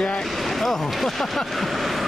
Jack. Oh.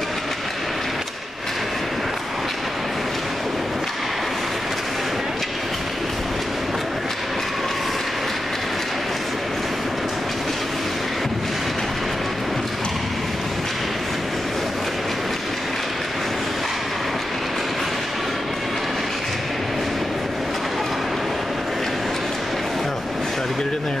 Oh, try to get it in there.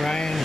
Ryan.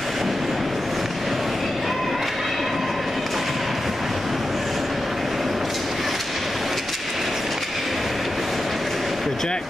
Good, Jack.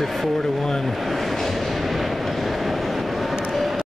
It four to one.